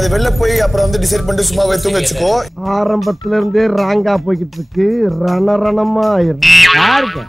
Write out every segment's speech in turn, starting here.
அது வெளில போய் அப்புறம் வந்து டிசைட் பண்ணிட்டு சும்மா போய் தூங்க வச்சுக்கோ. ஆரம்பத்துல இருந்தே ராங்கா போய்கிட்டு இருக்கு. ரணரணமா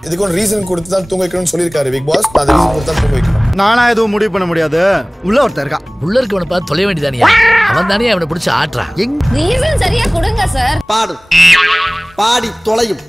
இதுக்கு ஒரு ரீசன் கொடுத்து தான் தூங்க வைக்கணும்னு சொல்லியிருக்காரு பிக் பாஸ் அந்த ரீசன் கொடுத்து தான் தூங்க வைக்கணும். நானா எதுவும் முடிவு பண்ண முடியாது. உள்ள ஒருத்தர் இருக்கா உள்ள இருக்கவனை பார்த்து தொலைய வேண்டியதானியா? அவன் தானே அவனை பிடிச்சி ஆட்டுறான். ரீசன் சரியா கொடுங்க சார் பாடு. பாடி தொலையும்.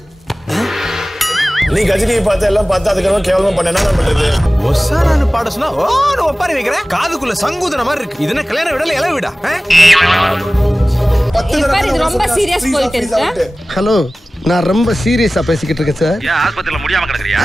நீ கஜினியை பார்த்து எல்லாம் பார்த்து அதுக்கப்புறம் கேவலமா பண்ண என்ன பண்றது? ஒசாரான்னு பாட சொன்னா ஓன்னு ஒப்பாரி வைக்கிறேன். காதுக்குள்ள சங்கூதன மாதிரி இருக்கு. இது என்ன கல்யாண விடல? இள விடா. பாரு, ரொம்ப out, போயிட்டு இருக்கு. ஹலோ நான் ரொம்ப சீரியஸா பேசிக்கிட்டு இருக்கேன் சார் ஏன் ஆஸ்பத்திரியில முடியாம கிடக்குறியா?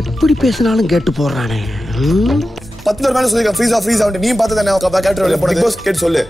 எப்படி பேசினாலும் கேட்டு போடுறானே. ம்? பத்து தடவை மேல சொல்லிருக்கேன் ஃப்ரீஸ் ஆஃப் ஃப்ரீஸ் ஆஃப் நீ பார்த்து தானே கேரக்டர் வெளில போனது? கேட்டு சொல்லு.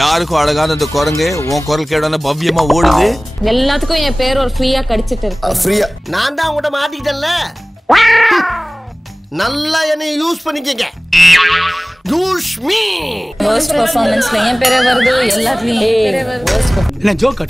யாருக்கும் அழகான இந்த குரங்கு உன் குரல் கேடான பவ்யமா ஓடுது. எல்லாத்துக்கும் என் பேர் ஒரு ஃப்ரீயா கடிச்சிட்டு இருக்கு. ஃப்ரீயா. நான் தான் உங்கள்கிட்ட மாட்டிக்கிட்டேன்ல? நல்லா என்னை யூஸ் பண்ணிக்கங்க. யூஸ் மீ ஃபர்ஸ்ட் பெர்ஃபார்மன்ஸ்ல என் பேரே வருது எல்லாத்துலயும் என் பேரே வருது. என்ன ஜோக்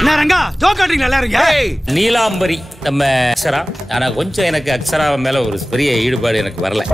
என்ன ரங்கா? ஜோக் காட்டுறீங்களா எல்லாரும் நீலாம்பரி நம்ம அக்ஷரா. ஆனா கொஞ்சம் எனக்கு அக்ஷரா மேல ஒரு பெரிய ஈடுபாடு எனக்கு வரல.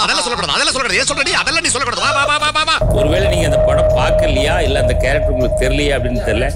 அதெல்லாம் சொல்லக்கூடாது அதெல்லாம் சொல்லக்கூடாது. ஏன் சொல்றடி? அதெல்லாம் நீ சொல்லக்கூடாது. வா வா வா வா வா. ஒருவேளை நீங்க அந்த படம் பார்க்கலையா? இல்ல அந்த கேரக்டர் உங்களுக்கு தெரியலையா அப்படின்னு தெரியல?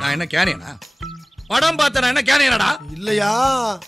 நான் என்ன கேனியனா? படம் பார்த்தா நான் என்ன கேனியனடா? இல்லையா?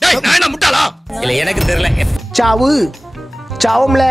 டேய் நான் என்ன முட்டாளா? இல்ல எனக்கு தெரியல. சாவு. சாவும்ல.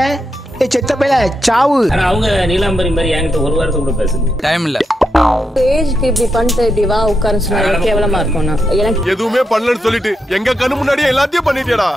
ஏ செத்த பேல சாவு. அவங்க நீலாம்பரி மாதிரி என்கிட்ட ஒரு வாரத்தை கூட பேசுங்க டைம் இல்ல. ஏஜ்க்கு இப்படி பண்ணிட்டு இப்படி வா உட்கார சொன்னா கேவலமா இருக்கும் நான். எனக்கு எதுவுமே பண்ணலன்னு சொல்லிட்டு எங்க கண்ணு முன்னாடியே எல்லாத்தையும் பண்ணிட்டியடா.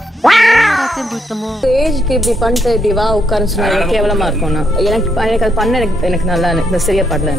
ஏஜ்க்கு இப்படி பண்ணிட்டு இப்படி வா உட்கார சொன்னா கேவலமா இருக்கும் நான். எனக்கு எனக்கு அது பண்ண எனக்கு எனக்கு நல்லா எனக்கு சரியா படல.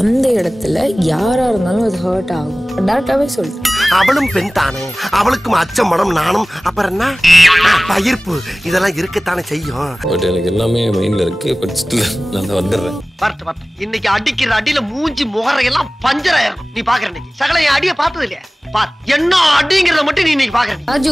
அந்த இடத்துல யாரா இருந்தாலும் அது ஹர்ட் ஆகும். டேரக்டாவே சொல்லிட்டு அவளும் பெண் தானே. அவளுக்கும் அச்சம் மடம் நானும் அப்புறம் என்ன? பயிர்ப்பு இதெல்லாம் இருக்கத்தானே செய்யும். பட் எனக்கு எல்லாமே மைண்ட்ல இருக்கு. பட் ஸ்டில் நான் வந்துடுறேன். இன்னைக்கு அடிக்கிற அடியில மூஞ்சி முகரையெல்லாம் பஞ்சர் ஆயிரும் நீ பாக்குற இன்னைக்கு. சகல என் அடிய பார்த்தது இல்லையா? பார். என்ன அடிங்கறத மட்டும் நீ இன்னைக்கு பாக்குற. Raju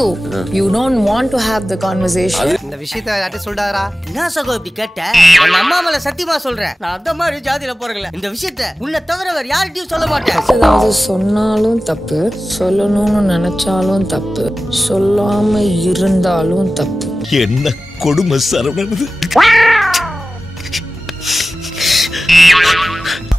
you don't want to have the conversation இந்த விஷயத்தை யார்ட்ட சொல்றாரா என்ன சகோ இப்படி கேட்ட? என் அம்மா மேல சத்தியமா சொல்றேன் நான் அந்த மாதிரி ஜாதியில போறல இந்த விஷயத்தை உள்ள தவிர வேற சொல்ல மாட்டேன். ஏதாவது சொன்னாலும் தப்பு சொல்லணும்னு நினைச்சாலும் தப்பு சொல்லாம இருந்தாலும் தப்பு. என்ன கொடுமை சரவணன்